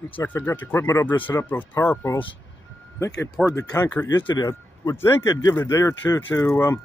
Looks like they got the equipment over there set up those power poles. I think they poured the concrete yesterday. I would think it'd give it a day or two to um,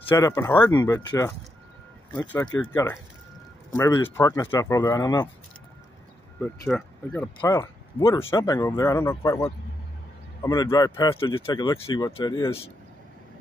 set up and harden, but uh, looks like they've got a, maybe just parking stuff over there. I don't know. But uh, they got a pile of wood or something over there. I don't know quite what. I'm going to drive past and just take a look, see what that is.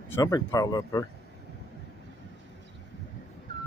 Something piled up there.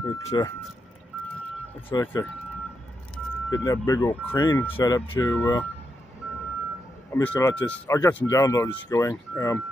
It uh, looks like they're getting that big old crane set up to. Uh, I'm just gonna let this. I got some downloads going. Um,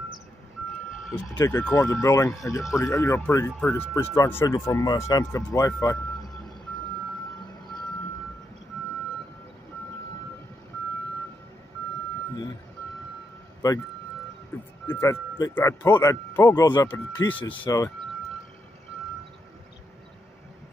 this particular corner of the building, I get pretty, you know, pretty, pretty, pretty strong signal from uh, Sam's Club's Wi-Fi. Yeah. Like, if, if that that pole that pole goes up in pieces, so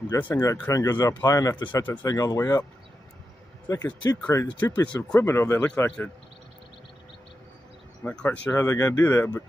I'm guessing that crane goes up high enough to set that thing all the way up. I think it's two cranes, two pieces of equipment over there. Look like it. I'm not quite sure how they're going to do that, but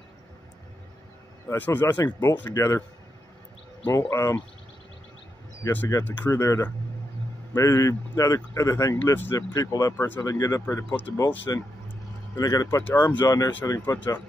I suppose I think bolt together. Bolt. Um, I guess they got the crew there to maybe the other other thing lifts the people up so they can get up there to put the bolts in. And they got to put the arms on there so they can put the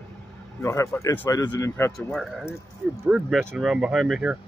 you know have insulators and then have to wire. I a bird messing around behind me here.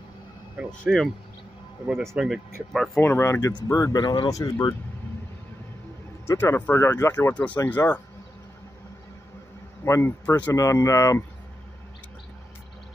I don't see him. When they swing the, my phone around and get the bird, but I don't, I don't see the bird. They're trying to figure out exactly what those things are. One person on um,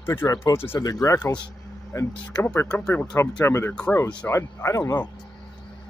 picture I posted said they're grackles, and a couple, a couple people me, tell me they're crows. So I, I don't know.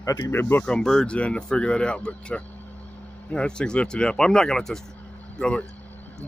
I have to get me a book on birds and to figure that out. But uh, yeah, this thing's lifted up. I'm not gonna let this go.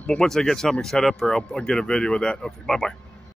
But once I get something set up, or I'll, I'll get a video of that. Okay, bye bye.